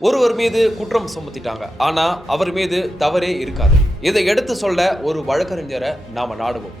ஒருவர் மீது குற்றம் சுமத்திட்டாங்க. ஆனா அவர் மீது தவறே இருக்காது. இதை எடுத்து சொல்ல ஒரு வழக்கறிஞரை நாம நாடுவோம்.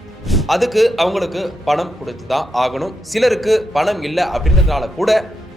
அதுக்கு அவங்களுக்கு பணம் கொடுத்து தான் ஆகணும். சிலருக்கு பணம் இல்லை அப்படின்றதுனால கூட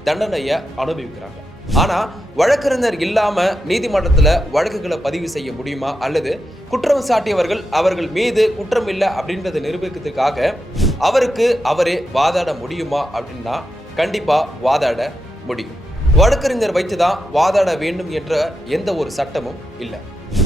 தண்டனையை அனுபவிக்கிறாங்க. ஆனா வழக்கறிஞர் இல்லாம நீதிமன்றத்துல வழக்குகளை பதிவு செய்ய முடியுமா? அல்லது குற்றம் சாட்டியவர்கள் அவர்கள் மீது குற்றம் இல்லை அப்படின்றத நிரூபிக்கிறதுக்காக அவருக்கு அவரே வாதாட முடியுமா? அப்படின்னா கண்டிப்பா வாதாட முடியும். வழக்கறிஞர் வைத்துதான் வாதாட வேண்டும் என்ற எந்த ஒரு சட்டமும் இல்லை.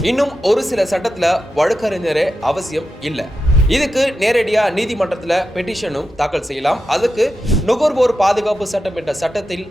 இன்னும் ஒரு சில சட்டத்துல வழக்கறிஞரே அவசியம் இல்லை. இதுக்கு நேரடியாக நீதிமன்றத்தில் பெட்டிஷனும் தாக்கல் செய்யலாம். அதுக்கு நுகர்வோர் பாதுகாப்பு சட்டம் என்ற சட்டத்தில்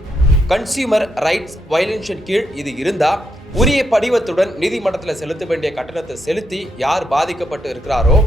கன்சியூமர் ரைட்ஸ் வயலேஷன் கீழ் இது இருந்தால் உரிய படிவத்துடன் நீதிமன்றத்தில் செலுத்த வேண்டிய கட்டணத்தை செலுத்தி யார் பாதிக்கப்பட்டு இருக்கிறாரோ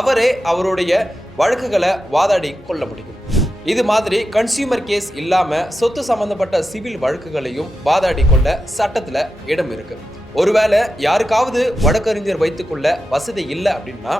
அவரே அவருடைய வழக்குகளை வாதாடி கொள்ள முடியும். இது மாதிரி கன்சியூமர் கேஸ் இல்லாம சொத்து சம்பந்தப்பட்ட சிவில் வழக்குகளையும் வாதாடி கொள்ள சட்டத்துல இடம் இருக்கு. ஒருவேளை யாருக்காவது வழக்கறிஞர் வைத்துக்கொள்ள வசதி இல்லை அப்படின்னா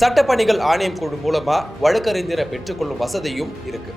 சட்டப்பணிகள் ஆணையம் குழு மூலமா வழக்கறிஞரை பெற்றுக்கொள்ளும் வசதியும் இருக்கு.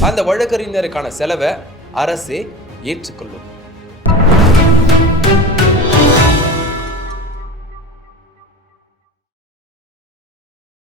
அந்த வழக்கறிஞருக்கான செலவை அரசே ஏற்றுக்கொள்ளும்.